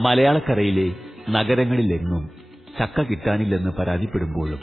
മലയാളക്കരയിലെ നഗരങ്ങളിലെങ്ങും ചക്ക കിട്ടാനില്ലെന്ന് പരാതിപ്പെടുമ്പോഴും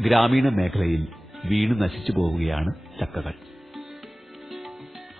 ഗ്രാമീണ മേഖലയിൽ വീണു നശിച്ചു പോവുകയാണ് ചക്കകൾ.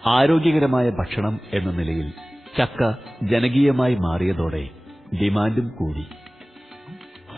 ആരോഗ്യകരമായ ഭക്ഷണം എന്ന നിലയിൽ ചക്ക ജനകീയമായി മാറിയതോടെ ഡിമാൻഡും കൂടി.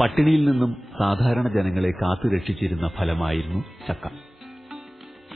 പട്ടിണിയിൽ നിന്നും സാധാരണ ജനങ്ങളെ കാത്തുരക്ഷിച്ചിരുന്ന ഫലമായിരുന്നു ചക്ക.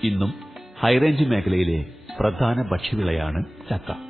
ഇന്നും ഹൈറേഞ്ച് മേഖലയിലെ പ്രധാന ഭക്ഷ്യവിളയാണ് ചക്ക.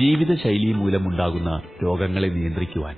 ജീവിതശൈലി മൂലമുണ്ടാകുന്ന രോഗങ്ങളെ നിയന്ത്രിക്കുവാൻ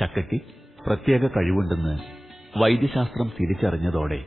ചക്കയ്ക്ക് പ്രത്യേക കഴിവുണ്ടെന്ന് വൈദ്യശാസ്ത്രം തിരിച്ചറിഞ്ഞതോടെ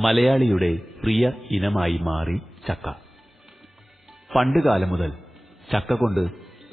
മലയാളിയുടെ പ്രിയ ഇനമായി മാറി ചക്ക. പണ്ടുകാലം മുതൽ ചക്ക കൊണ്ട്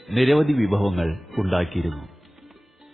നിരവധി വിഭവങ്ങൾ ഉണ്ടാക്കിയിരുന്നു.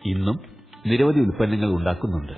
ഇന്നും നിരവധി ഉൽപ്പന്നങ്ങൾ ഉണ്ടാക്കുന്നുണ്ട്.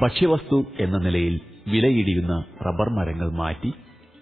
ഭക്ഷ്യവസ്തു എന്ന നിലയിൽ വിലയിടിയുന്ന റബ്ബർ മരങ്ങൾ മാറ്റി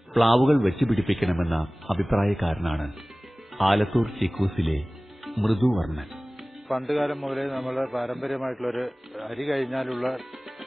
പ്ലാവുകൾ വെച്ചുപിടിപ്പിക്കണമെന്ന അഭിപ്രായക്കാരനാണ് ആലത്തൂർ ചിക്കൂസിലെ മൃദുവർണൻ. പണ്ടുകാലം മുതലേ നമ്മുടെ പാരമ്പര്യമായിട്ടുള്ള ഒരു അരി കഴിഞ്ഞാലുള്ള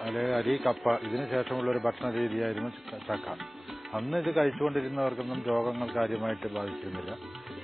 അല്ലെങ്കിൽ അരി കപ്പ ഇതിനു ശേഷമുള്ള ഒരു ഭക്ഷണ രീതിയായിരുന്നു ചക്ക- അന്ന് ഇത് കഴിച്ചുകൊണ്ടിരുന്നവർക്കൊന്നും രോഗങ്ങൾ കാര്യമായിട്ട് ബാധിച്ചിരുന്നില്ല.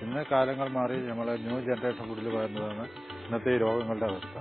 ഇന്ന് കാലങ്ങൾ മാറി നമ്മളെ ന്യൂ ജനറേഷൻ കൂടുതൽ വരുന്നതാണ് ഇന്നത്തെ ഈ രോഗങ്ങളുടെ അവസ്ഥ.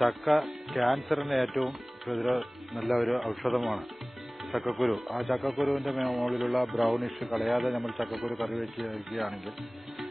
ചക്ക ക്യാൻസറിന് ഏറ്റവും നല്ല ഒരു ഔഷധമാണ്. ചക്കക്കുരു. ആ ചക്കക്കുരുവിന്റെ മുകളിലുള്ള ബ്രൗണിഷ് കളയാതെ നമ്മൾ ചക്കക്കുരു കറി വെച്ച് കഴിക്കുകയാണെങ്കിൽ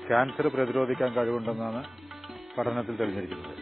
ക്യാൻസർ പ്രതിരോധിക്കാൻ കഴിവുണ്ടെന്നാണ് പഠനത്തിൽ തെളിഞ്ഞിരിക്കുന്നത്.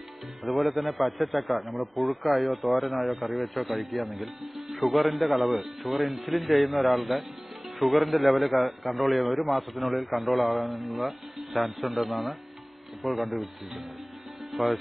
അതുപോലെ തന്നെ പച്ചച്ചക്ക നമ്മൾ പുഴുക്കായോ തോരനായോ കറി വെച്ചോ കഴിക്കുകയാണെങ്കിൽ ഷുഗറിന്റെ കളവ് ഷുഗർ ഇൻസുലിൻ ചെയ്യുന്ന ഒരാളുടെ ഷുഗറിന്റെ ലെവൽ കൺട്രോൾ ചെയ്യുന്ന ഒരു മാസത്തിനുള്ളിൽ കൺട്രോൾ ആകാനുള്ള ചാൻസ് ഉണ്ടെന്നാണ് ഇപ്പോൾ കണ്ടുപിടിച്ചിരിക്കുന്നത്.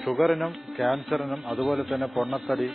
ഷുഗറിനും ക്യാൻസറിനും അതുപോലെ തന്നെ പൊണ്ണത്തടി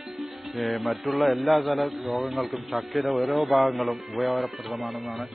മറ്റുള്ള എല്ലാ തല രോഗങ്ങൾക്കും ചക്കയുടെ ഓരോ ഭാഗങ്ങളും ഉപയോഗപ്രദമാണെന്നാണ്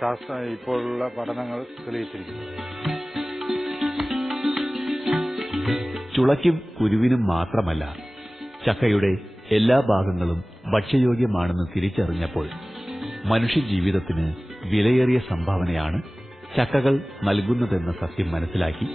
ശാസ്ത്ര ഇപ്പോഴുള്ള പഠനങ്ങൾ തെളിയിച്ചിരിക്കുന്നത്. ചുളയ്ക്കും കുരുവിനും മാത്രമല്ല ചക്കയുടെ എല്ലാ ഭാഗങ്ങളും ഭക്ഷ്യയോഗ്യമാണെന്ന് തിരിച്ചറിഞ്ഞപ്പോൾ മനുഷ്യജീവിതത്തിന് വിലയേറിയ സംഭാവനയാണ് ചക്കകൾ നൽകുന്നതെന്ന സത്യം മനസ്സിലാക്കി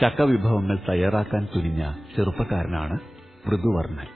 ചക്ക വിഭവങ്ങൾ തയ്യാറാക്കാൻ തുനിഞ്ഞ ചെറുപ്പക്കാരനാണ് മൃദുവർണൻ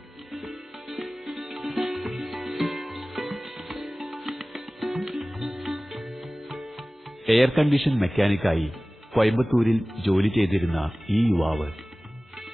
എയർ കണ്ടീഷൻ മെക്കാനിക്കായി കോയമ്പത്തൂരിൽ ജോലി ചെയ്തിരുന്ന ഈ യുവാവ്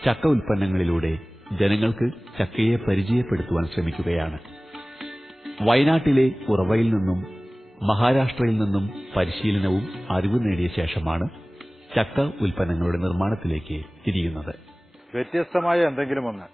ചക്ക ഉൽപ്പന്നങ്ങളിലൂടെ ജനങ്ങൾക്ക് ചക്കയെ പരിചയപ്പെടുത്തുവാൻ ശ്രമിക്കുകയാണ്. വയനാട്ടിലെ ഉറവയിൽ നിന്നും മഹാരാഷ്ട്രയിൽ നിന്നും പരിശീലനവും അറിവ് നേടിയ ശേഷമാണ് ചക്ക ഉൽപ്പന്നങ്ങളുടെ നിർമ്മാണത്തിലേക്ക് തിരിയുന്നത്. വ്യത്യസ്തമായ എന്തെങ്കിലും ഒന്ന്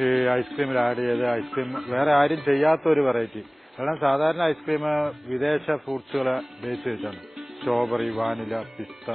ഈ ഐസ്ക്രീമിൽ ആഡ് ചെയ്ത് ഐസ്ക്രീം വേറെ ആരും ചെയ്യാത്ത ഒരു വെറൈറ്റി. കാരണം സാധാരണ ഐസ്ക്രീം വിദേശ ഫ്രൂട്ട്സുകളെ ബേസ് ചെയ്തിട്ടാണ്. സ്ട്രോബെറി വാനില പിസ്ത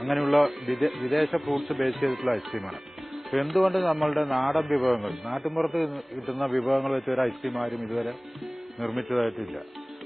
അങ്ങനെയുള്ള വിദേ- വിദേശ ഫ്രൂട്ട്സ് ബേസ് ചെയ്തിട്ടുള്ള ഐസ്ക്രീമാണ് അപ്പൊ എന്തുകൊണ്ട് നമ്മളുടെ നാടൻ വിഭവങ്ങൾ നാട്ടിൻപുറത്ത് കിട്ടുന്ന വിഭവങ്ങൾ വെച്ച് ഒരു ഐസ്ക്രീം ആരും ഇതുവരെ നിർമ്മിച്ചതായിട്ടില്ല.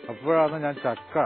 അപ്പോഴാണ് ഞാൻ ചക്ക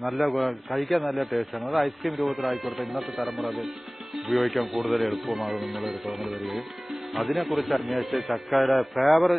നല്ല കഴിക്കാൻ നല്ല ടേസ്റ്റാണ് അത് ഐസ്ക്രീം രൂപത്തിലായിക്കോട്ടെ ഇന്നത്തെ തലമുറ അത് ഉപയോഗിക്കാൻ കൂടുതൽ എളുപ്പമാകും എന്നുള്ളൊരു തോന്നൽ വരികയും അതിനെക്കുറിച്ച് അന്വേഷിച്ച് ചക്കയുടെ ഫ്ലേവർ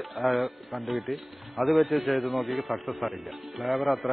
കണ്ടുകിട്ടി. അത് വെച്ച് ചെയ്ത് നോക്കി സക്സസ് ആയില്ല. ഫ്ലേവർ അത്ര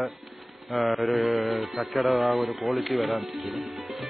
ഒരു ചക്കയുടെ ആ ഒരു ക്വാളിറ്റി വരാൻ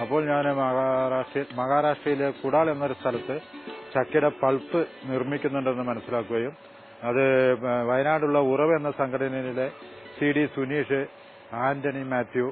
അപ്പോൾ ഞാൻ മഹാരാഷ്ട്ര മഹാരാഷ്ട്രയിലെ കുടാൽ എന്നൊരു സ്ഥലത്ത് ചക്കയുടെ പൾപ്പ് നിർമ്മിക്കുന്നുണ്ടെന്ന് മനസ്സിലാക്കുകയും അത് വയനാടുള്ള ഉറവ് എന്ന സംഘടനയിലെ C D Suneesh Antony Mathew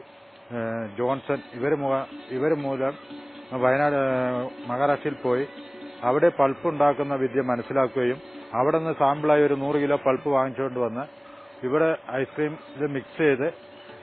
Johnson ഇവർ ഇവർ മൂലം വയനാട് മഹാരാഷ്ട്രയിൽ പോയി അവിടെ പൾപ്പ് ഉണ്ടാക്കുന്ന വിദ്യ മനസ്സിലാക്കുകയും അവിടെ നിന്ന് സാമ്പിളായി ഒരു നൂറ് കിലോ പൾപ്പ് വാങ്ങിച്ചുകൊണ്ട് വന്ന് ഇവിടെ ഐസ്ക്രീം ഇത് മിക്സ് ചെയ്ത്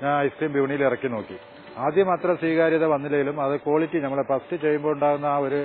ഞാൻ ഐസ്ക്രീം വിപണിയിൽ ഇറക്കി നോക്കി. ആദ്യം അത്ര സ്വീകാര്യത വന്നില്ലെങ്കിലും അത് ക്വാളിറ്റി നമ്മളെ ഫസ്റ്റ് ചെയ്യുമ്പോൾ ഉണ്ടാകുന്ന ആ ഒരു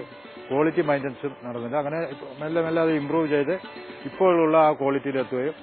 ക്വാളിറ്റി മെയിന്റനൻസ് നടന്നില്ല. അങ്ങനെ മെല്ലെ മെല്ലെ അത് ഇമ്പ്രൂവ് ചെയ്ത് ഇപ്പോഴുള്ള ആ ക്വാളിറ്റിയിൽ എത്തുകയും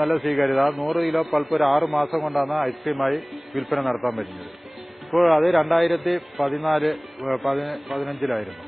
നല്ല സ്വീകാര്യത. നൂറ് കിലോ പൾപ്പ് ഒരു ആറ് മാസം കൊണ്ടാണ് ഐസ്ക്രീമായി വിൽപ്പന നടത്താൻ പറ്റുന്നത്. ഇപ്പോൾ അത് രണ്ടായിരത്തി പതിനാല് പതിനഞ്ചിലായിരുന്നു.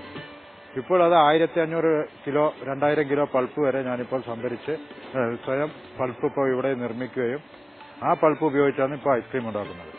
ഇപ്പോൾ അത് ആയിരത്തി അഞ്ഞൂറ് കിലോ രണ്ടായിരം കിലോ പൾപ്പ് വരെ ഞാനിപ്പോൾ സംഭരിച്ച് സ്വയം പൾപ്പ് ഇപ്പോൾ ഇവിടെ നിർമ്മിക്കുകയും ആ പൾപ്പ് ഉപയോഗിച്ചാണ് ഇപ്പോൾ ഐസ്ക്രീം ഉണ്ടാക്കുന്നത്.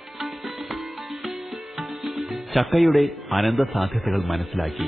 ചക്കയുടെ അനന്ത സാധ്യതകൾ മനസ്സിലാക്കി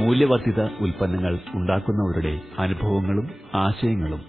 മൂല്യവർദ്ധിത ഉൽപ്പന്നങ്ങൾ ഉണ്ടാക്കുന്നവരുടെ അനുഭവങ്ങളും ആശയങ്ങളും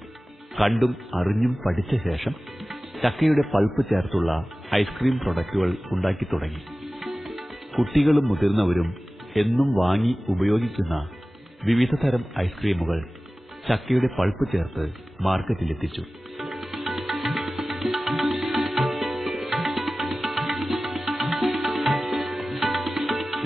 കണ്ടും അറിഞ്ഞും പഠിച്ച ശേഷം ചക്കയുടെ പൾപ്പ് ചേർത്തുള്ള ഐസ്ക്രീം പ്രൊഡക്റ്റുകൾ ഉണ്ടാക്കി തുടങ്ങി. കുട്ടികളും മുതിർന്നവരും എന്നും വാങ്ങി ഉപയോഗിക്കുന്ന വിവിധ തരം ഐസ്ക്രീമുകൾ ചക്കയുടെ പൾപ്പ് ചേർത്ത് മാർക്കറ്റിലെത്തിച്ചു.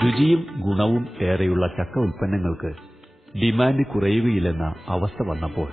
രുചിയും ഗുണവും ഏറെയുള്ള ചക്ക ഉൽപ്പന്നങ്ങൾക്ക് ഡിമാൻഡ് കുറയുകയില്ലെന്ന അവസ്ഥ വന്നപ്പോൾ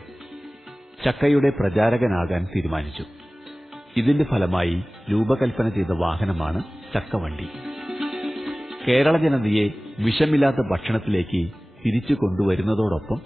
ചക്കയുടെ പ്രചാരകനാകാൻ തീരുമാനിച്ചു. ഇതിന്റെ ഫലമായി രൂപകൽപ്പന ചെയ്ത വാഹനമാണ് ചക്കവണ്ടി. കേരള ജനതയെ വിഷമില്ലാത്ത ഭക്ഷണത്തിലേക്ക് തിരിച്ചു കൊണ്ടുവരുന്നതോടൊപ്പം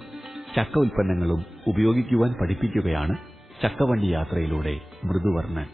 ചക്ക ഉൽപ്പന്നങ്ങളും ഉപയോഗിക്കുവാൻ പഠിപ്പിക്കുകയാണ് ചക്കവണ്ടി യാത്രയിലൂടെ മൃദുവർണൻ.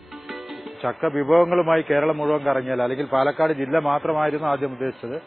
ചക്ക വിഭവങ്ങളുമായി കേരളം മുഴുവൻ കറങ്ങിയാൽ അല്ലെങ്കിൽ പാലക്കാട് ജില്ല മാത്രമായിരുന്നു ആദ്യം ഉദ്ദേശിച്ചത്.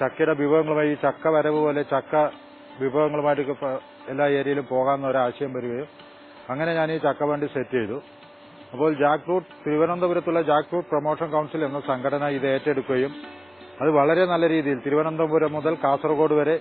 ചക്കയുടെ വിഭവങ്ങളുമായി ചക്ക വരവ് പോലെ ചക്ക വിഭവങ്ങളുമായിട്ട് എല്ലാ ഏരിയയിലും പോകാമെന്ന ഒരാശയം വരികയും അങ്ങനെ ഞാൻ ഈ ചക്കവണ്ടി സെറ്റ് ചെയ്തു. അപ്പോൾ ജാക്ക് ഫ്രൂട്ട് തിരുവനന്തപുരത്തുള്ള ജാക്ക് ഫ്രൂട്ട് പ്രൊമോഷൻ കൌൺസിൽ എന്ന സംഘടന ഇത് ഏറ്റെടുക്കുകയും അത് വളരെ നല്ല രീതിയിൽ തിരുവനന്തപുരം മുതൽ കാസർഗോഡ് വരെ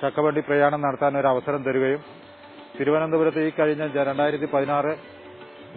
ചക്കവണ്ടി പ്രയാണം നടത്താൻ ഒരു അവസരം തരികയും തിരുവനന്തപുരത്ത് ഈ കഴിഞ്ഞ രണ്ടായിരത്തി പതിനാറ്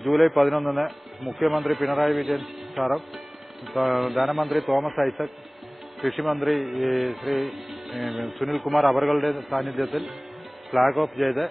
ജൂലൈ പതിനൊന്നിന് മുഖ്യമന്ത്രി പിണറായി വിജയൻ സാറും ധനമന്ത്രി തോമസ് ഐസക് കൃഷിമന്ത്രി ശ്രീ സുനിൽകുമാർ അവറുകളുടെ സാന്നിധ്യത്തിൽ ഫ്ളാഗ് ഓഫ് ചെയ്ത്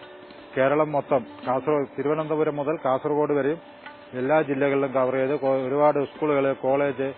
കേരളം മൊത്തം കാസർഗോഡ് തിരുവനന്തപുരം മുതൽ കാസർഗോഡ് വരെയും എല്ലാ ജില്ലകളിലും കവർ ചെയ്ത് ഒരുപാട് സ്കൂളുകൾ കോളേജ്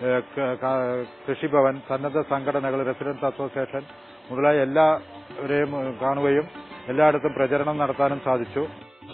കൃഷിഭവൻ സന്നദ്ധ സംഘടനകൾ റെസിഡൻസ് അസോസിയേഷൻ മുതലായ എല്ലാവരെയും കാണുകയും എല്ലായിടത്തും പ്രചരണം നടത്താനും സാധിച്ചു.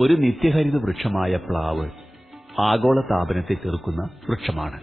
ഒരു നിത്യഹരിത വൃക്ഷമായ പ്ലാവ് ആഗോള താപനത്തെ ചെറുക്കുന്ന വൃക്ഷമാണ്.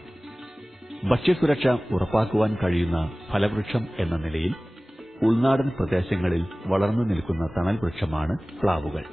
ഭക്ഷ്യസുരക്ഷ ഉറപ്പാക്കുവാൻ കഴിയുന്ന ഫലവൃക്ഷം എന്ന നിലയിൽ ഉൾനാടൻ പ്രദേശങ്ങളിൽ വളർന്നു നിൽക്കുന്ന തണൽ വൃക്ഷമാണ് പ്ലാവുകൾ.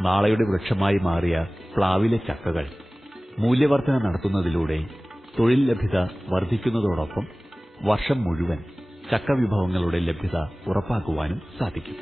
നാളെയുടെ വൃക്ഷമായി മാറിയ പ്ലാവിലെ ചക്കകൾ മൂല്യവർധന നടത്തുന്നതിലൂടെ തൊഴിൽ ലഭ്യത വർദ്ധിക്കുന്നതോടൊപ്പം വർഷം മുഴുവൻ ചക്ക വിഭവങ്ങളുടെ ലഭ്യത ഉറപ്പാക്കുവാനും സാധിക്കും.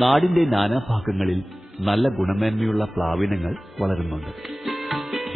നാടിന്റെ നാനാഭാഗങ്ങളിൽ നല്ല ഗുണമേന്മയുള്ള പ്ലാവിനങ്ങൾ വളരുന്നുണ്ട്.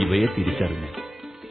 ഇവയെ തിരിച്ചറിഞ്ഞ്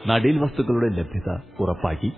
നടീൽ വസ്തുക്കളുടെ ലഭ്യത ഉറപ്പാക്കി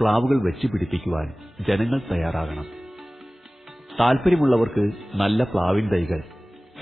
പ്ലാവുകൾ വെച്ചുപിടിപ്പിക്കുവാൻ ജനങ്ങൾ തയ്യാറാകണം. താൽപ്പര്യമുള്ളവർക്ക് നല്ല പ്ലാവിൻ തൈകൾ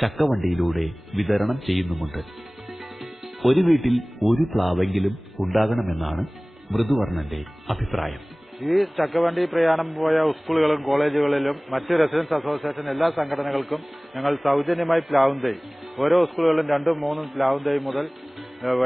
ചക്കവണ്ടിയിലൂടെ വിതരണം ചെയ്യുന്നുമുണ്ട്. ഒരു വീട്ടിൽ ഒരു പ്ലാവെങ്കിലും ഉണ്ടാകണമെന്നാണ് മൃദുവർണന്റെ അഭിപ്രായം. ഈ ചക്കവണ്ടി പ്രയാണം പോയ സ്കൂളുകളും കോളേജുകളിലും മറ്റ് റെസിഡൻസ് അസോസിയേഷൻ എല്ലാ സംഘടനകൾക്കും ഞങ്ങൾ സൗജന്യമായി പ്ലാവും തൈ. ഓരോ സ്കൂളുകളിലും രണ്ടും മൂന്നും പ്ലാവും തൈ മുതൽ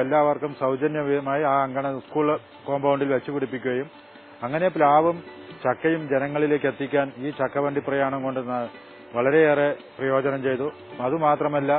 എല്ലാവർക്കും സൗജന്യമായി ആ അങ്കണ സ്കൂൾ കോമ്പൗണ്ടിൽ വെച്ചുപിടിപ്പിക്കുകയും അങ്ങനെ പ്ലാവും ചക്കയും ജനങ്ങളിലേക്ക് എത്തിക്കാൻ ഈ ചക്കവണ്ടി പ്രയാണം കൊണ്ട് വളരെയേറെ പ്രയോജനം ചെയ്തു. അതുമാത്രമല്ല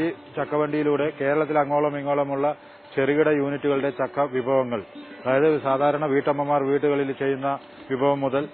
ഈ ചക്കവണ്ടിയിലൂടെ കേരളത്തിൽ അങ്ങോളം ഇങ്ങോളമുള്ള ചെറുകിട യൂണിറ്റുകളുടെ ചക്ക വിഭവങ്ങൾ അതായത് സാധാരണ വീട്ടമ്മമാർ വീടുകളിൽ ചെയ്യുന്ന വിഭവം മുതൽ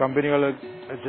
കമ്പനികൾ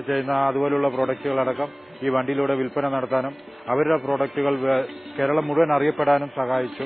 ചെയ്യുന്ന അതുപോലുള്ള പ്രോഡക്റ്റുകളടക്കം ഈ വണ്ടിയിലൂടെ വിൽപ്പന നടത്താനും അവരുടെ പ്രോഡക്റ്റുകൾ കേരളം മുഴുവൻ അറിയപ്പെടാനും സഹായിച്ചു.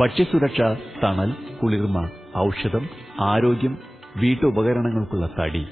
ഭക്ഷ്യസുരക്ഷ തണൽ കുളിർമ ഔഷധം ആരോഗ്യം വീട്ടുപകരണങ്ങൾക്കുള്ള തടി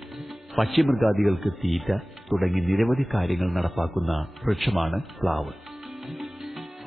പക്ഷിമൃഗാദികൾക്ക് തീറ്റ തുടങ്ങി നിരവധി കാര്യങ്ങൾ നടപ്പാക്കുന്ന വൃക്ഷമാണ് പ്ലാവ്.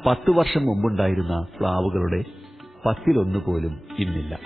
പത്തു വർഷം മുമ്പുണ്ടായിരുന്ന പ്ലാവുകളുടെ പത്തിലൊന്നു പോലും ഇന്നില്ല.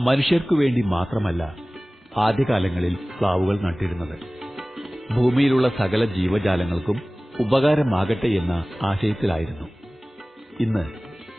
മനുഷ്യർക്കു വേണ്ടി മാത്രമല്ല ആദ്യകാലങ്ങളിൽ പ്ലാവുകൾ നട്ടിരുന്നത്. ഭൂമിയിലുള്ള സകല ജീവജാലങ്ങൾക്കും ഉപകാരമാകട്ടെ എന്ന ആശയത്തിലായിരുന്നു. ഇന്ന്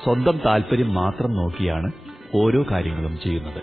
സ്വന്തം താൽപര്യം മാത്രം നോക്കിയാണ് ഓരോ കാര്യങ്ങളും ചെയ്യുന്നത്.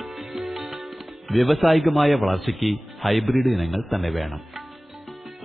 വ്യവസായികമായ വളർച്ചയ്ക്ക് ഹൈബ്രിഡ് ഇനങ്ങൾ തന്നെ വേണം.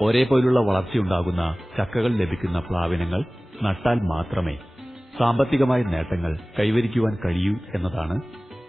ഒരേപോലുള്ള വളർച്ചയുണ്ടാകുന്ന ചക്കകൾ ലഭിക്കുന്ന പ്ലാവിനങ്ങൾ നട്ടാൽ മാത്രമേ സാമ്പത്തികമായ നേട്ടങ്ങൾ കൈവരിക്കുവാൻ കഴിയൂ എന്നതാണ്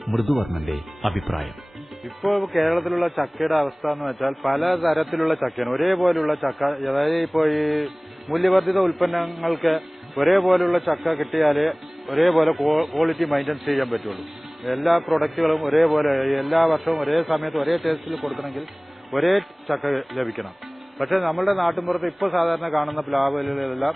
മൃദുവർണന്റെ അഭിപ്രായം. ഇപ്പോൾ കേരളത്തിലുള്ള ചക്കയുടെ അവസ്ഥ എന്ന് വെച്ചാൽ പല തരത്തിലുള്ള ചക്കയാണ്. ഒരേപോലെയുള്ള ചക്ക അതായത് ഇപ്പോ ഈ മൂല്യവർദ്ധിത ഉൽപ്പന്നങ്ങൾക്ക് ഒരേപോലെയുള്ള ചക്ക കിട്ടിയാലേ ഒരേപോലെ ക്വാളിറ്റി മെയിന്റെയിൻ ചെയ്യാൻ പറ്റുള്ളൂ. എല്ലാ പ്രൊഡക്റ്റുകളും ഒരേപോലെ എല്ലാ വർഷവും ഒരേ സമയത്ത് ഒരേ ടേസ്റ്റിൽ കൊടുക്കണമെങ്കിൽ ഒരേ ചക്ക ലഭിക്കണം. പക്ഷെ നമ്മുടെ നാട്ടിൻപുറത്ത് ഇപ്പോൾ സാധാരണ കാണുന്ന പ്ലാവുകളിലെല്ലാം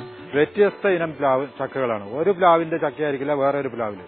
വ്യത്യസ്ത ഇനം പ്ലാവ് ചക്കകളാണ്. ഒരു പ്ലാവിന്റെ ചക്കയായിരിക്കില്ല വേറെ ഒരു പ്ലാവിൽ.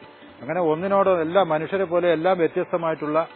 അങ്ങനെ ഒന്നിനോട് എല്ലാ മനുഷ്യരെ പോലെ എല്ലാം വ്യത്യസ്തമായിട്ടുള്ള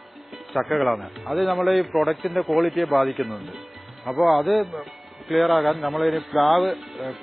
ചക്കകളാണ്. അത് നമ്മുടെ ഈ പ്രൊഡക്റ്റിന്റെ ക്വാളിറ്റിയെ ബാധിക്കുന്നുണ്ട്. അപ്പോൾ അത് ക്ലിയർ ആകാൻ നമ്മൾ ഇനി പ്ലാവ്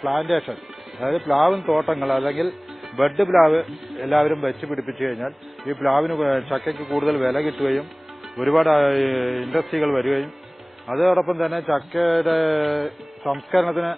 പ്ലാന്റേഷൻ അതായത് പ്ലാവും തോട്ടങ്ങൾ അല്ലെങ്കിൽ ബെഡ് പ്ലാവ് എല്ലാവരും വെച്ച് പിടിപ്പിച്ചു കഴിഞ്ഞാൽ ഈ പ്ലാവിന് ചക്കയ്ക്ക് കൂടുതൽ വില കിട്ടുകയും ഒരുപാട് ഇൻഡസ്ട്രികൾ വരികയും അതോടൊപ്പം തന്നെ ചക്കയുടെ സംസ്കരണത്തിന്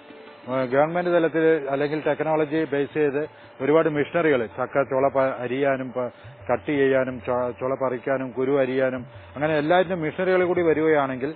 ഗവൺമെന്റ് തലത്തിൽ അല്ലെങ്കിൽ ടെക്നോളജി ബേസ് ചെയ്ത് ഒരുപാട് മെഷീനറികൾ ചക്ക ചുള അരിയാനും കട്ട് ചെയ്യാനും ചുള പറിക്കാനും കുരു അരിയാനും അങ്ങനെ എല്ലാറ്റിനും മെഷീനറികൾ കൂടി വരികയാണെങ്കിൽ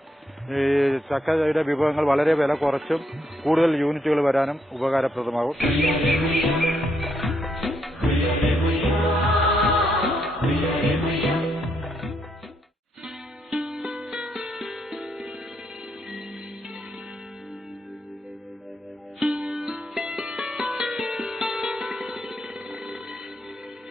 ഈ ചക്കയുടെ വിഭവങ്ങൾ വളരെ വില കുറച്ചും കൂടുതൽ യൂണിറ്റുകൾ വരാനും ഉപകാരപ്രദമാകും.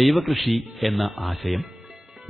ജൈവകൃഷി എന്ന ആശയം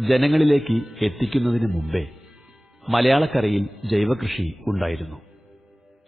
ജനങ്ങളിലേക്ക് എത്തിക്കുന്നതിന് മുമ്പേ മലയാളക്കരയിൽ ജൈവകൃഷി ഉണ്ടായിരുന്നു.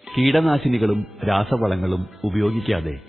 കീടനാശിനികളും രാസവളങ്ങളും ഉപയോഗിക്കാതെ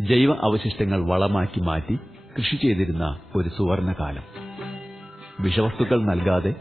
ജൈവ അവശിഷ്ടങ്ങൾ വളമാക്കി മാറ്റി കൃഷി ചെയ്തിരുന്ന ഒരു സുവർണകാലം. വിഷവസ്തുക്കൾ നൽകാതെ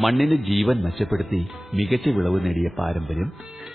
മണ്ണിന് ജീവൻ മെച്ചപ്പെടുത്തി മികച്ച വിളവ് നേടിയ പാരമ്പര്യം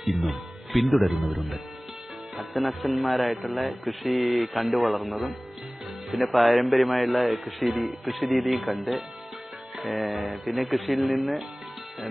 ഇന്നും പിന്തുടരുന്നവരുണ്ട്. അച്ഛനച്ഛന്മാരായിട്ടുള്ള കൃഷി കണ്ടു വളർന്നതും പിന്നെ പാരമ്പര്യമായുള്ള കൃഷി കൃഷി രീതിയും കണ്ട് പിന്നെ കൃഷിയിൽ നിന്ന്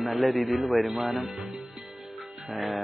നല്ല രീതിയിൽ വരുമാനം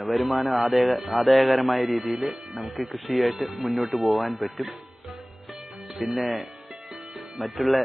വരുമാനം ആദായ ആദായകരമായ രീതിയിൽ നമുക്ക് കൃഷിയായിട്ട് മുന്നോട്ട് പോകാൻ പറ്റും. പിന്നെ മറ്റുള്ള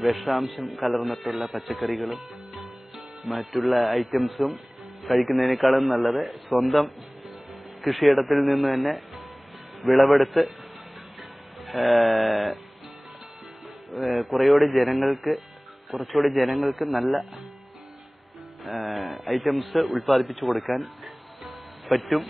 വിഷാംശം കലർന്നിട്ടുള്ള പച്ചക്കറികളും മറ്റുള്ള ഐറ്റംസും കഴിക്കുന്നതിനേക്കാളും നല്ലത് സ്വന്തം കൃഷിയിടത്തിൽ നിന്ന് തന്നെ വിളവെടുത്ത് കുറേയൂടി ജനങ്ങൾക്ക് കുറച്ചുകൂടി ജനങ്ങൾക്ക് നല്ല ഐറ്റംസ് ഉൽപ്പാദിപ്പിച്ചു കൊടുക്കാൻ പറ്റും.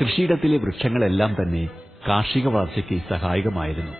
കൃഷിയിടത്തിലെ വൃക്ഷങ്ങളെല്ലാം തന്നെ കാർഷിക വളർച്ചയ്ക്ക് സഹായകമായിരുന്നു.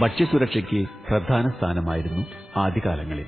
ഭക്ഷ്യസുരക്ഷയ്ക്ക് പ്രധാന സ്ഥാനമായിരുന്നു ആദ്യകാലങ്ങളിൽ.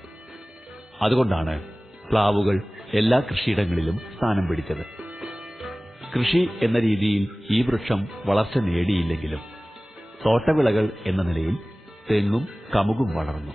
അതുകൊണ്ടാണ് പ്ലാവുകൾ എല്ലാ കൃഷിയിടങ്ങളിലും സ്ഥാനം പിടിച്ചത്. കൃഷി എന്ന രീതിയിൽ ഈ വൃക്ഷം വളർച്ച നേടിയില്ലെങ്കിലും തോട്ടവിളകൾ എന്ന നിലയിൽ തെങ്ങും കമുകും വളർന്നു.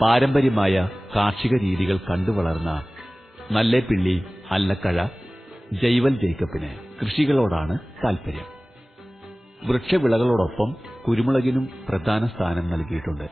പാരമ്പര്യമായ കാർഷിക രീതികൾ കണ്ടുവളർന്ന നല്ലേപ്പിള്ളി അല്ലക്കഴ ജൈവൽ ജേക്കബിന് കൃഷികളോടാണ് താൽപര്യം. വൃക്ഷവിളകളോടൊപ്പം കുരുമുളകിനും പ്രധാന സ്ഥാനം നൽകിയിട്ടുണ്ട്.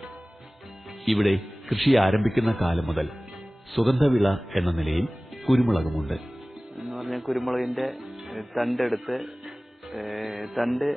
ഇവിടെ കൃഷി ആരംഭിക്കുന്ന കാലം മുതൽ സുഗന്ധവിള എന്ന നിലയിൽ കുരുമുളകുമുണ്ട്. എന്ന് പറഞ്ഞാൽ കുരുമുളകിന്റെ തണ്ടെടുത്ത് തണ്ട്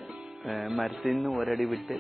മരത്തിൽ നിന്ന് ഒരടി വിട്ട്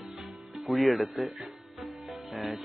കുഴിയെടുത്ത്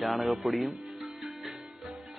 ചാണകപ്പൊടിയും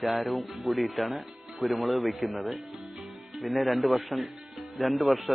ചാരവും കൂടിയിട്ടാണ് കുരുമുളക് വെക്കുന്നത്. പിന്നെ രണ്ട് വർഷം രണ്ട് വർഷ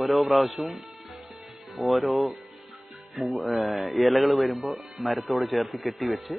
ഓരോ പ്രാവശ്യവും ഓരോ ഇലകൾ വരുമ്പോൾ മരത്തോട് ചേർത്ത് കെട്ടിവെച്ച്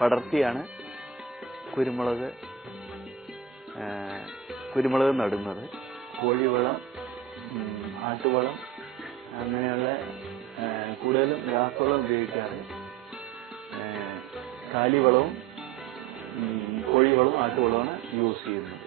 പടർത്തിയാണ് കുരുമുളക് കുരുമുളക് നടുന്നത്. കോഴിവളം ആട്ടുവളം അങ്ങനെയുള്ള കൂടുതലും രാസവളം ഉപയോഗിക്കാറ്. കാലിവളവും കോഴിവളവും ആട്ടുവളവുമാണ് യൂസ് ചെയ്യുന്നത്.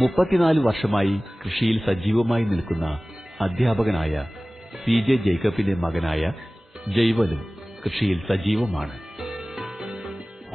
മുപ്പത്തിനാല് വർഷമായി കൃഷിയിൽ സജീവമായി നിൽക്കുന്ന അധ്യാപകനായ സി ജെ ജേക്കബിന്റെ മകനായ ജൈവലും കൃഷിയിൽ സജീവമാണ്.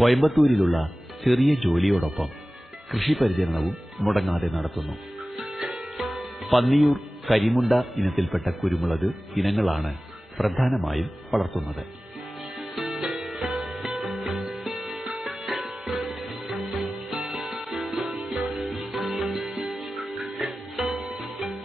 കോയമ്പത്തൂരിലുള്ള ചെറിയ ജോലിയോടൊപ്പം കൃഷി പരിചരണവും മുടങ്ങാതെ നടത്തുന്നു. പന്നിയൂർ കരിമുണ്ട ഇനത്തിൽപ്പെട്ട കുരുമുളക് ഇനങ്ങളാണ് പ്രധാനമായും വളർത്തുന്നത്.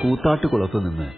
കൂത്താട്ടുകുളത്തു നിന്ന്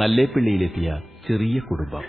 നല്ലേപ്പിള്ളിയിലെത്തിയ ചെറിയ കുടുംബം.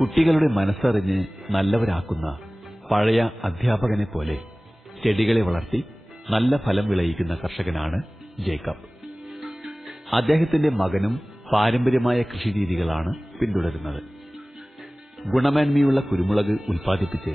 കുട്ടികളുടെ മനസ്സറിഞ്ഞ് നല്ലവരാക്കുന്ന പഴയ അധ്യാപകനെ പോലെ ചെടികളെ വളർത്തി നല്ല ഫലം വിളയിക്കുന്ന കർഷകനാണ് ജേക്കബ്. അദ്ദേഹത്തിന്റെ മകനും പാരമ്പര്യമായ കൃഷിരീതികളാണ് പിന്തുടരുന്നത്. ഗുണമേന്മയുള്ള കുരുമുളക് ഉൽപ്പാദിപ്പിച്ച്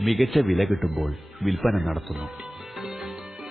മികച്ച വില കിട്ടുമ്പോൾ വിൽപ്പന നടത്തുന്നു.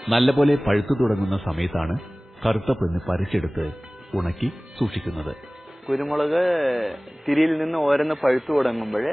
നല്ലപോലെ പഴുത്തു തുടങ്ങുന്ന സമയത്താണ് കറുത്ത പെണ്ണ് പരിച്ചെടുത്ത് ഉണക്കി സൂക്ഷിക്കുന്നത്. കുരുമുളക് തിരിയിൽ നിന്ന് ഓരോന്ന് പഴുത്തു തുടങ്ങുമ്പോൾ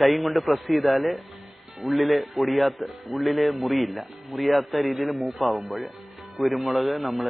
കൈ കൊണ്ട് പ്രസ് ചെയ്താൽ ഉള്ളിൽ ഒടിയാത്ത ഉള്ളിൽ മുറിയില്ല. മുറിയാത്ത രീതിയിൽ മൂപ്പാവുമ്പോൾ കുരുമുളക് നമ്മൾ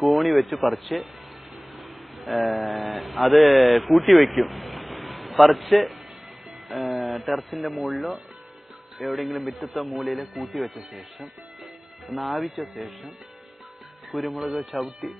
കോണി വെച്ച് പറിച്ച് അത് കൂട്ടി വെക്കും. പറിച്ച് ടെറസിന്റെ മുകളിലോ എവിടെയെങ്കിലും മിറ്റത്തെ മൂലയിൽ കൂട്ടി വെച്ച ശേഷം നാവിച്ച ശേഷം കുരുമുളക് ചവിട്ടി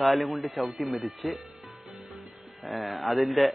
കാലും കൊണ്ട് ചവിട്ടി മെതിച്ച് അതിന്റെ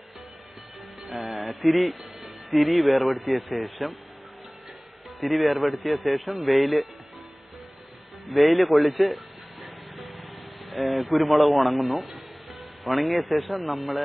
തിരി തിരി വേർപെടുത്തിയ ശേഷം തിരി വേർപെടുത്തിയ ശേഷം വെയിൽ വെയിൽ കൊള്ളിച്ച് കുരുമുളക് ഉണങ്ങുന്നു. ഉണങ്ങിയ ശേഷം നമ്മൾ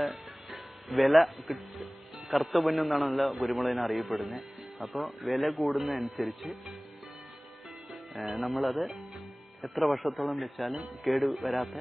വില കറുത്ത പൊന്നുന്നാണല്ലോ കുരുമുളകിനെ അറിയപ്പെടുന്നത് അപ്പോൾ വില കൂടുന്നതനുസരിച്ച് നമ്മളത് എത്ര വർഷത്തോളം വെച്ചാലും കേട് വരാത്ത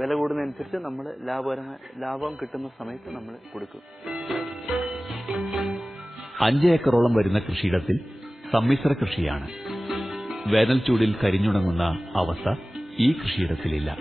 വില കൂടുന്നതനുസരിച്ച് നമ്മൾ ലാഭകരമായ ലാഭം കിട്ടുന്ന സമയത്ത് നമ്മൾ കൊടുക്കും. അഞ്ച് ഏക്കറോളം വരുന്ന കൃഷിയിടത്തിൽ സമ്മിശ്ര കൃഷിയാണ്. വേനൽ ചൂടിൽ കരിഞ്ഞുണങ്ങുന്ന അവസ്ഥ ഈ കൃഷിയിടത്തിലില്ല.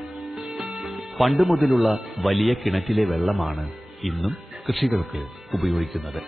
പണ്ട് മുതലുള്ള വലിയ കിണറ്റിലെ വെള്ളമാണ് ഇന്നും കൃഷികൾക്ക് ഉപയോഗിക്കുന്നത്.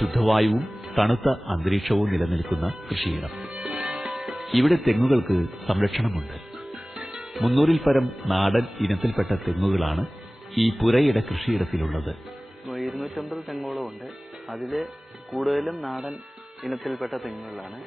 ശുദ്ധവായുവും തണുത്ത അന്തരീക്ഷവും നിലനിൽക്കുന്ന കൃഷിയിടം. ഇവിടെ തെങ്ങുകൾക്ക് സംരക്ഷണമുണ്ട്. മുന്നൂറിൽ പരം നാടൻ ഇനത്തിൽപ്പെട്ട തെങ്ങുകളാണ് ഈ പുരയിട കൃഷിയിടത്തിലുള്ളത്. ഇരുന്നൂറ്റമ്പത് തെങ്ങോളം ഉണ്ട്. അതിൽ കൂടുതലും നാടൻ ഇനത്തിൽപ്പെട്ട തെങ്ങുകളാണ്.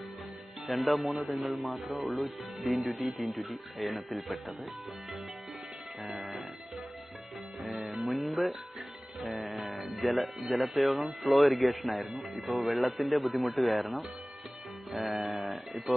രണ്ടോ മൂന്നോ തെങ്ങുകൾ മാത്രമേ ഉള്ളൂ ടീൻ ടു ടി ടീൻ ടു ടി ഇനത്തിൽപ്പെട്ടത്. മുൻപ് ജല ജലപ്രയോഗം ഫ്ലോ ഇറിഗേഷൻ ആയിരുന്നു. ഇപ്പോൾ വെള്ളത്തിന്റെ ബുദ്ധിമുട്ട് കാരണം ഇപ്പോൾ ഇപ്പോ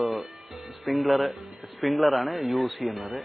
സ്പ്രിംഗ്ലർ സ്പ്രിംഗ്ലറാണ് യൂസ് ചെയ്യുന്നത്.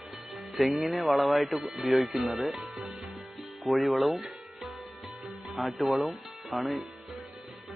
തെങ്ങിന് വളമായിട്ട് ഉപയോഗിക്കുന്നത് കോഴിവളവും ആട്ടുവളവും ആണ്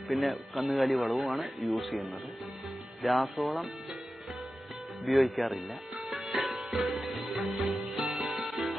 പിന്നെ കന്നുകാലി വളവുമാണ് യൂസ് ചെയ്യുന്നത്. രാസവളം ഉപയോഗിക്കാറില്ല.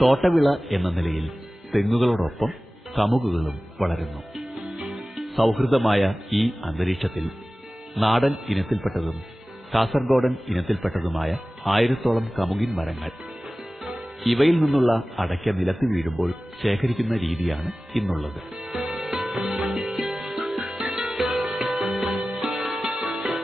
തോട്ടവിള എന്ന നിലയിൽ തെങ്ങുകളോടൊപ്പം കമുകുകളും വളരുന്നു. സൗഹൃദമായ ഈ അന്തരീക്ഷത്തിൽ നാടൻ ഇനത്തിൽപ്പെട്ടതും കാസർഗോഡൻ ഇനത്തിൽപ്പെട്ടതുമായ ആയിരത്തോളം കമുകിൻ മരങ്ങൾ ഇവയിൽ നിന്നുള്ള അടയ്ക്ക നിലത്ത് വീഴുമ്പോൾ ശേഖരിക്കുന്ന രീതിയാണ് ഇന്നുള്ളത്.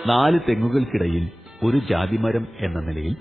നാല് തെങ്ങുകൾക്കിടയിൽ ഒരു ജാതിമരം എന്ന നിലയിൽ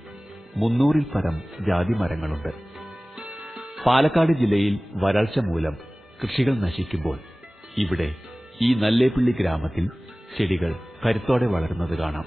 മുന്നൂറിൽ പരം ജാതിമരങ്ങളുണ്ട്. പാലക്കാട് ജില്ലയിൽ വരൾച്ച മൂലം കൃഷികൾ നശിക്കുമ്പോൾ ഇവിടെ ഈ നല്ലേപ്പിള്ളി ഗ്രാമത്തിൽ ചെടികൾ കരുത്തോടെ വളരുന്നത് കാണാം.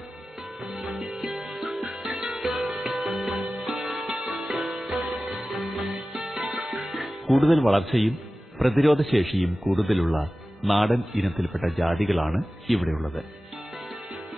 കൂടുതൽ വളർച്ചയും പ്രതിരോധശേഷിയും കൂടുതലുള്ള നാടൻ ഇനത്തിൽപ്പെട്ട ജാതികളാണ് ഇവിടെയുള്ളത്.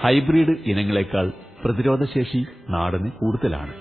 ഹൈബ്രിഡ് ഇനങ്ങളെക്കാൾ പ്രതിരോധശേഷി നാടന് കൂടുതലാണ്.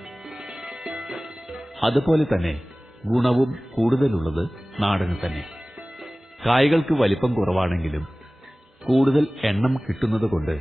അതുപോലെ തന്നെ ഗുണവും കൂടുതലുള്ളത് നാടന് തന്നെ. കായകൾക്ക് വലിപ്പം കുറവാണെങ്കിലും കൂടുതൽ എണ്ണം കിട്ടുന്നതുകൊണ്ട്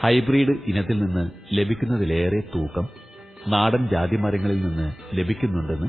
ഹൈബ്രിഡ് ഇനത്തിൽ നിന്ന് ലഭിക്കുന്നതിലേറെ തൂക്കം നാടൻ ജാതി മരങ്ങളിൽ നിന്ന് ലഭിക്കുന്നുണ്ടെന്ന്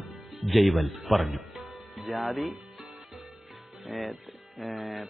ജയ്വൽ പറഞ്ഞു. ജാതി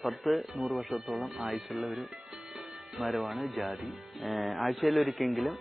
പത്ത് നൂറ് വർഷത്തോളം ആയുസുള്ള ഒരു മരമാണ് ജാതി. ആഴ്ചയിലൊരിക്കെങ്കിലും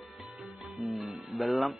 വെള്ളം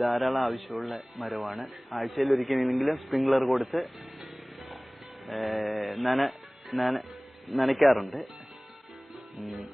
ധാരാളം ആവശ്യമുള്ള മരമാണ്. ആഴ്ചയിലൊരിക്കലെങ്കിലും സ്പ്രിംഗ്ലർ കൊടുത്ത് നന നന നനയ്ക്കാറുണ്ട്.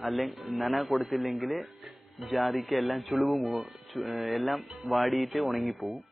അല്ലെ നന കൊടുത്തില്ലെങ്കിൽ ജാതിക്ക് എല്ലാം ചുളിവ് എല്ലാം വാടിയിട്ട് ഉണങ്ങിപ്പോവും.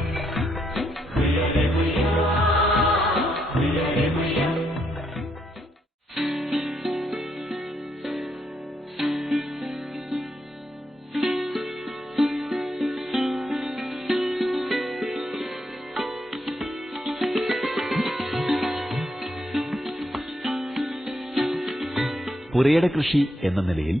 പുരയിട കൃഷി എന്ന നിലയിൽ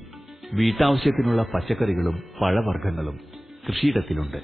വീട്ടാവശ്യത്തിനുള്ള പച്ചക്കറികളും പഴവർഗങ്ങളും കൃഷിയിടത്തിലുണ്ട്.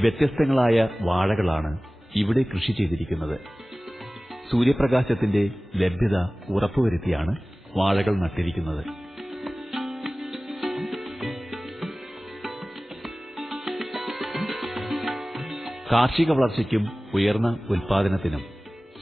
വ്യത്യസ്തങ്ങളായ വാഴകളാണ് ഇവിടെ കൃഷി ചെയ്തിരിക്കുന്നത്. സൂര്യപ്രകാശത്തിന്റെ ലഭ്യത ഉറപ്പുവരുത്തിയാണ് വാഴകൾ നട്ടിരിക്കുന്നത്. കാർഷിക വളർച്ചയ്ക്കും ഉയർന്ന ഉൽപാദനത്തിനും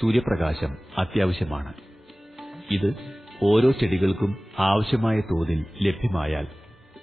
സൂര്യപ്രകാശം അത്യാവശ്യമാണ്. ഇത് ഓരോ ചെടികൾക്കും ആവശ്യമായ തോതിൽ ലഭ്യമായാൽ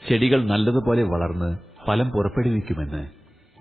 ചെടികൾ നല്ലതുപോലെ വളർന്ന് ഫലം പുറപ്പെടുവിക്കുമെന്ന്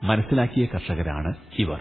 മനസ്സിലാക്കിയ കർഷകരാണ് ഇവർ.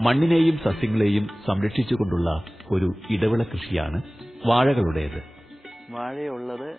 മണ്ണിനെയും സസ്യങ്ങളെയും സംരക്ഷിച്ചുകൊണ്ടുള്ള ഒരു ഇടവിള കൃഷിയാണ് വാഴകളുടേത്. വാഴയുള്ളത്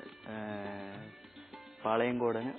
പാളയംകോടന്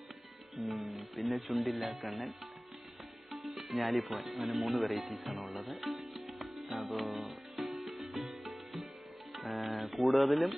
പിന്നെ ചുണ്ടില്ലാക്കണ്ണൻ ഞാലിപ്പോൻ അങ്ങനെ മൂന്ന് വെറൈറ്റീസ് ആണ് ഉള്ളത്. അപ്പോൾ കൂടുതലും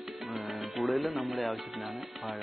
കൂടുതലും നമ്മുടെ ആവശ്യത്തിനാണ് വാഴ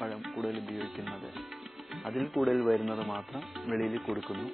പഴം കൂടുതൽ ഉപയോഗിക്കുന്നത്. അതിൽ കൂടുതൽ വരുന്നത് മാത്രം വെളിയിൽ കൊടുക്കുന്നു.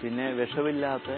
പിന്നെ വിഷമില്ലാത്ത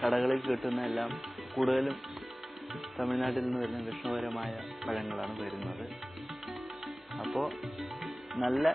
കടകളിൽ കിട്ടുന്ന എല്ലാം കൂടുതലും തമിഴ്നാട്ടിൽ നിന്ന് വരുന്ന വിഷമകരമായ പഴങ്ങളാണ് വരുന്നത്. അപ്പോൾ നല്ല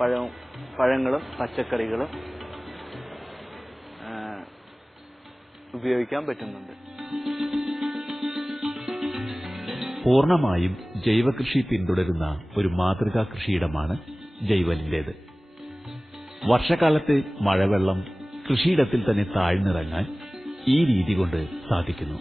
പഴവും പഴങ്ങളും പച്ചക്കറികളും ഉപയോഗിക്കാൻ പറ്റുന്നുണ്ട്. പൂർണമായും ജൈവകൃഷി പിന്തുടരുന്ന ഒരു മാതൃകാ കൃഷിയിടമാണ് ജൈവലിന്റേത് വർഷകാലത്ത് മഴവെള്ളം കൃഷിയിടത്തിൽ തന്നെ താഴ്ന്നിറങ്ങാൻ ഈ രീതി കൊണ്ട് സാധിക്കുന്നു.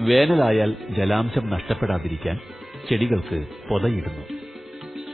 വേനലായാൽ ജലാംശം നഷ്ടപ്പെടാതിരിക്കാൻ ചെടികൾക്ക് പൊതയിടുന്നു.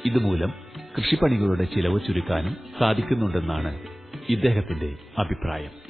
ഇതുമൂലം കൃഷിപ്പണികളുടെ ചിലവ് ചുരുക്കാനും സാധിക്കുന്നുണ്ടെന്നാണ് ഇദ്ദേഹത്തിന്റെ അഭിപ്രായം.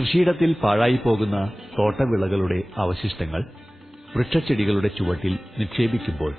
കൃഷിയിടത്തിൽ പാഴായി പോകുന്ന തോട്ടവിളകളുടെ അവശിഷ്ടങ്ങൾ വൃക്ഷച്ചെടികളുടെ ചുവട്ടിൽ നിക്ഷേപിക്കുമ്പോൾ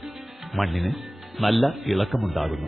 മണ്ണിന് നല്ല ഇളക്കമുണ്ടാകുന്നു.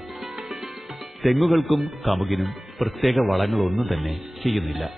തെങ്ങുകൾക്കും കമുകിനും പ്രത്യേക വളങ്ങളൊന്നും തന്നെ ചെയ്യുന്നില്ല.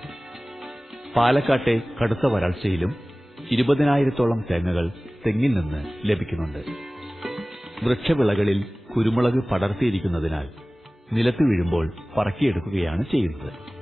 പാലക്കാട്ടെ കടുത്ത വരൾച്ചയിലും ഇരുപതിനായിരത്തോളം തെങ്ങുകൾ തെങ്ങിൽ നിന്ന് ലഭിക്കുന്നുണ്ട്. വൃക്ഷവിളകളിൽ കുരുമുളക് പടർത്തിയിരിക്കുന്നതിനാൽ നിലത്ത് വീഴുമ്പോൾ പറക്കിയെടുക്കുകയാണ് ചെയ്യുന്നത്.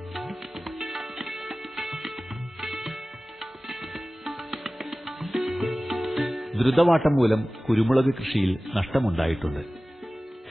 ദ്രുതവാട്ടം മൂലം കുരുമുളക് കൃഷിയിൽ നഷ്ടമുണ്ടായിട്ടുണ്ട്.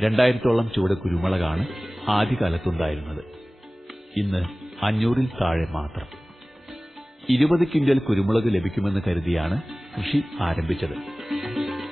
രണ്ടായിരത്തോളം ചുവട് കുരുമുളകാണ് ആദ്യകാലത്തുണ്ടായിരുന്നത്. ഇന്ന് അഞ്ഞൂറിൽ താഴെ മാത്രം. ഇരുപത് ക്വിന്റൽ കുരുമുളക് ലഭിക്കുമെന്ന് കരുതിയാണ് കൃഷി ആരംഭിച്ചത്.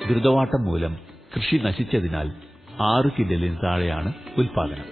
ദ്രുതവാട്ടം മൂലം കൃഷി നശിച്ചതിനാൽ ആറ് ക്വിന്റലിന് താഴെയാണ് ഉൽപാദനം.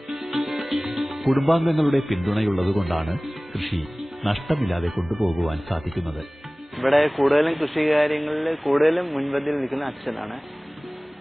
കുടുംബാംഗങ്ങളുടെ പിന്തുണയുള്ളതുകൊണ്ടാണ് കൃഷി നഷ്ടമില്ലാതെ കൊണ്ടുപോകുവാൻ സാധിക്കുന്നത്. ഇവിടെ കൂടുതലും കൃഷി കാര്യങ്ങളിൽ കൂടുതലും മുൻപന്തിയിൽ നിൽക്കുന്ന അച്ഛനാണ്.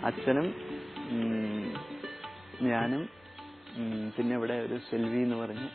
അച്ഛനും ഞാനും പിന്നെ ഇവിടെ ഒരു സെൽവി എന്ന് പറഞ്ഞ്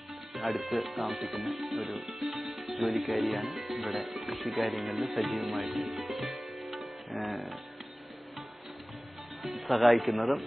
അടുത്ത് താമസിക്കുന്ന ഒരു ജോലിക്കാരിയാണ് ഇവിടെ കൃഷി കാര്യങ്ങളിൽ സജീവമായിട്ട് സഹായിക്കുന്നതും.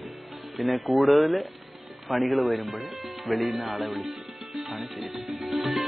പിന്നെ കൂടുതൽ പണികൾ വരുമ്പോൾ വെളിയിൽ നിന്ന് ആളെ വിളിച്ച് ആണ് ചെയ്യിപ്പിക്കുന്നത്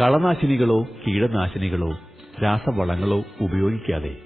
കളനാശിനികളോ കീടനാശിനികളോ രാസവളങ്ങളോ ഉപയോഗിക്കാതെ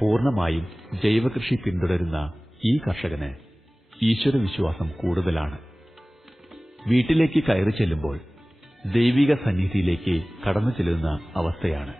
പൂർണമായും ജൈവകൃഷി പിന്തുടരുന്ന ഈ കർഷകന് ഈശ്വരവിശ്വാസം കൂടുതലാണ്. വീട്ടിലേക്ക് കയറി ചെല്ലുമ്പോൾ ദൈവിക സന്നിധിയിലേക്ക് കടന്നു ചെല്ലുന്ന അവസ്ഥയാണ്.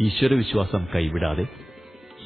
ഈശ്വരവിശ്വാസം കൈവിടാതെ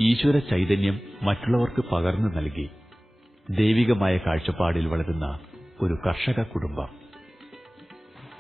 ഈശ്വര ചൈതന്യം മറ്റുള്ളവർക്ക് പകർന്നു നൽകി ദൈവികമായ കാഴ്ചപ്പാടിൽ വളരുന്ന ഒരു കർഷക കുടുംബം.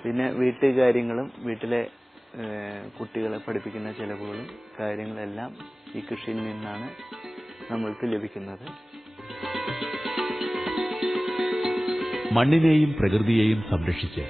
പിന്നെ വീട്ടുകാര്യങ്ങളും വീട്ടിലെ കുട്ടികളെ പഠിപ്പിക്കുന്ന ചിലവുകളും കാര്യങ്ങളെല്ലാം ഈ കൃഷിയിൽ നിന്നാണ് നമ്മൾക്ക് ലഭിക്കുന്നത്. മണ്ണിനെയും പ്രകൃതിയെയും സംരക്ഷിച്ച്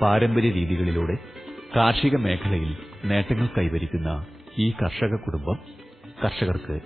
പാരമ്പര്യ രീതികളിലൂടെ കാർഷിക മേഖലയിൽ നേട്ടങ്ങൾ കൈവരിക്കുന്ന ഈ കർഷക കുടുംബം കർഷകർക്ക്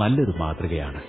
നല്ലൊരു മാതൃകയാണ്.